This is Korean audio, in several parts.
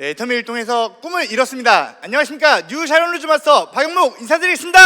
네, 터미를 통해서 꿈을 이뤘습니다. 안녕하십니까 뉴 샤론 루즈 마스터 박영록 인사드리겠습니다.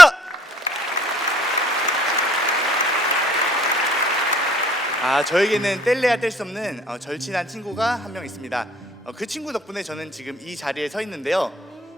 아 저에게는 뗄래야 뗄 수 없는 어, 절친한 친구가 한 명 있습니다. 어, 그 친구 덕분에 저는 지금 이 자리에 서 있는데요.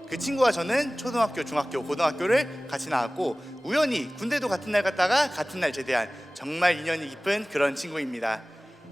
그 친구와 저는 초등학교, 중학교, 고등학교를 같이 나왔고 우연히 군대도 같은 날 갔다가 같은 날 제대한 정말 인연이 깊은 그런 친구입니다.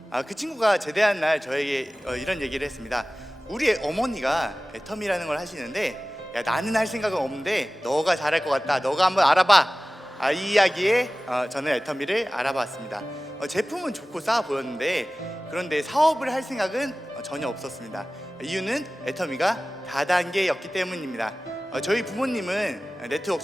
아, 그 친구가 제대한 날 저에게 어, 이런 얘기를 했습니다. 우리 어머니가 애텀이라는 걸 하시는데 야 나는 할 생각은 없는데 너가 잘할 것 같다. 너가 한번 알아봐. 아, 이 이야기에 어, 저는 애터미를 알아봤습니다. 어, 제품은 좋고 싸 보였는데 그런데 사업을 할 생각은 어, 전혀 없었습니다. 이유는 애터미가 다단계였기 때문입니다. 어, 저희 부모님은 네트워크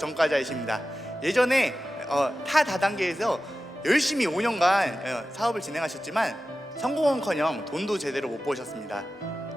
전과자이십니다. 예전에 어, 타 다단계에서 열심히 5년간 어, 사업을 진행하셨지만 성공은커녕 돈도 제대로 못 버셨습니다.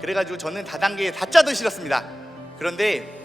그래가지고 저는 다단계에 다짜도 싫었습니다. 그런데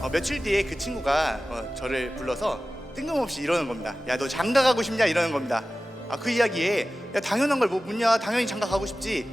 어, 며칠 뒤에 그 친구가 어, 저를 불러서 뜬금없이 이러는 겁니다. 야 너 장가 가고 싶냐 이러는 겁니다. 아 그 이야기에 야 당연한 걸 뭐 묻냐 당연히 장가 가고 싶지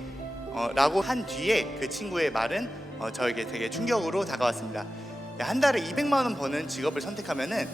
어, 라고 한 뒤에 그 친구의 말은 어, 저에게 되게 충격으로 다가왔습니다. 야, 한 달에 200만 원 버는 직업을 선택하면은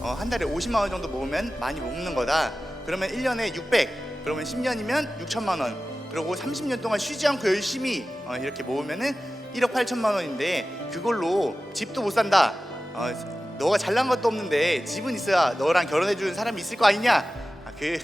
어, 한 달에 50만 원 정도 모으면 많이 먹는 거다. 그러면 1년에 600 그러면 10년이면 6천만 원 그리고 30년 동안 쉬지 않고 열심히 어, 이렇게 모으면은 1억 8천만 원인데 그걸로 집도 못 산다. 어, 너가 잘난 것도 없는데 집은 있어야 너랑 결혼해 주는 사람이 있을 거 아니냐? 아, 그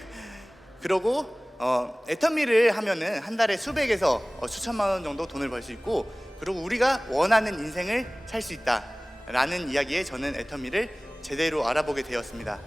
그러고 어, 애터미를 하면은 한 달에 수백에서 어, 수천만 원 정도 돈을 벌 수 있고 그리고 우리가 원하는 인생을 살 수 있다라는 이야기에 저는 애터미를 제대로 알아보게 되었습니다.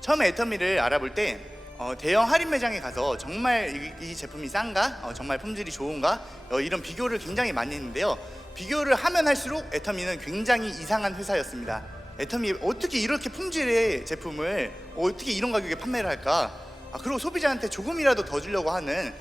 처음에 애터미를 알아볼 때 어, 대형 할인 매장에 가서 정말 이, 이 제품이 싼가, 어, 정말 품질이 좋은가 어, 이런 비교를 굉장히 많이 했는데요. 비교를 하면 할수록 애터미는 굉장히 이상한 회사였습니다. 애터미 어떻게 이렇게 품질의 제품을 어떻게 이런 가격에 판매를 할까? 아, 그리고 소비자한테 조금이라도 더 주려고 하는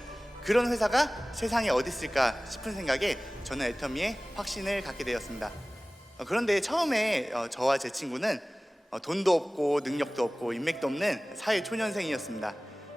그런 회사가 세상에 어디 있을까 싶은 생각에 저는 애터미에 확신을 갖게 되었습니다. 어, 그런데 처음에 어, 저와 제 친구는 어, 돈도 없고 능력도 없고 인맥도 없는 사회 초년생이었습니다.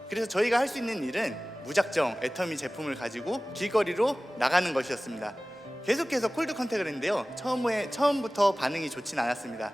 그래서 저희가 할 수 있는 일은 무작정 애터미 제품을 가지고 길거리로 나가는 것이었습니다. 계속해서 콜드 컨택을 했는데요. 처음에 처음부터 반응이 좋진 않았습니다.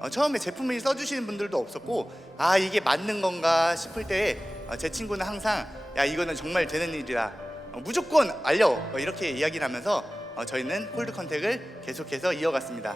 어, 처음에 제품을 써주시는 분들도 없었고 아 이게 맞는 건가 싶을 때제 친구는 항상 야 이거는 정말 되는 일이다 어, 무조건 알려 어, 이렇게 이야기를 하면서 어, 저희는 콜드 컨택을 계속해서 이어갔습니다.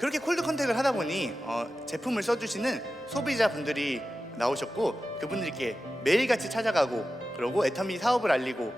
그렇게 콜드 컨택을 하다 보니 어, 제품을 써주시는 소비자분들이 나오셨고 그분들께 매일같이 찾아가고 그러고 애터미 사업을 알리고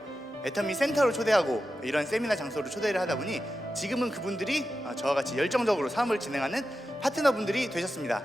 애터미 센터로 초대하고 이런 세미나 장소로 초대를 하다 보니 지금은 그분들이 어, 저와 같이 열정적으로 사업을 진행하는 파트너분들이 되셨습니다.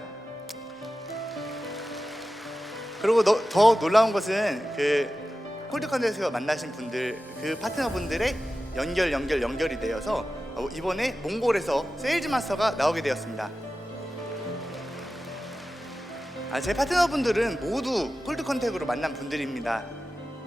그리고 너- 더 놀라운 것은 그 콜드 컨택에서 만나신 분들 그 파트너분들의 연결 연결 연결이 되어서 어, 이번에 몽골에서 세일즈 마스터가 나오게 되었습니다. 아, 제 파트너분들은 모두 콜드 컨택으로 만난 분들입니다.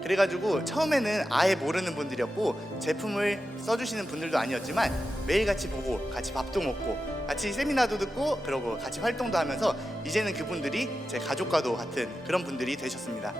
그래가지고 처음에는 아예 모르는 분들이었고 제품을 써주시는 분들도 아니었지만 매일 같이 보고 같이 밥도 먹고 같이 세미나도 듣고 그러고 같이 활동도 하면서 이제는 그분들이 제 가족과도 같은 그런 분들이 되셨습니다.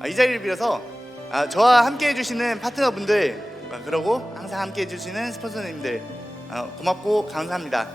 아, 이 자리를 빌어서 아, 저와 함께 해주시는 파트너분들 아, 그러고 항상 함께 해주시는 스폰서님들 아, 고맙고 감사합니다.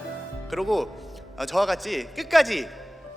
그리고 어, 저와 같이 끝까지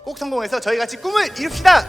꼭 성공해서 저희 같이 꿈을 이룹시다.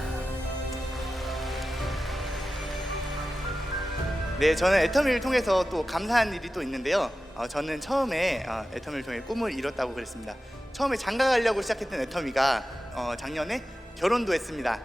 네, 저는 애터미를 통해서 또 감사한 일이 또 있는데요. 어, 저는 처음에 어, 애터미를 통해 꿈을 이뤘다고 그랬습니다. 처음에 장가 가려고 시작했던 애터미가 어, 작년에 결혼도 했습니다.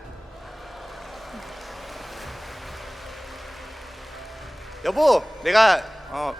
여보, 내가 어,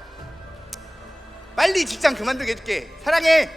빨리 직장 그만두게 해줄게. 사랑해.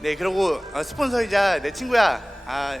네, 그리고 어, 스폰서이자 내 친구야. 아,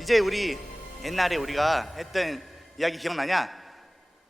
이제 우리 옛날에 우리가 했던 이야기 기억나냐?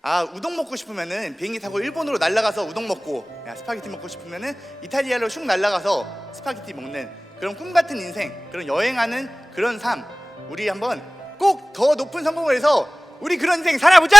아, 우동 먹고 싶으면은 비행기 타고 일본으로 날아가서 우동 먹고, 야, 스파게티 먹고 싶으면은 이탈리아로 슉 날아가서 스파게티 먹는 그런 꿈 같은 인생, 그런 여행하는 그런 삶, 우리 한번 꼭 더 높은 성공을 해서 우리 그런 인생 살아보자!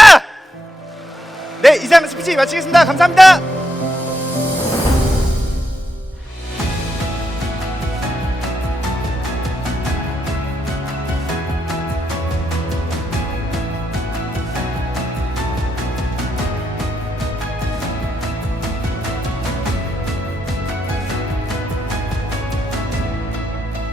네, 이상 스피치 마치겠습니다. 감사합니다.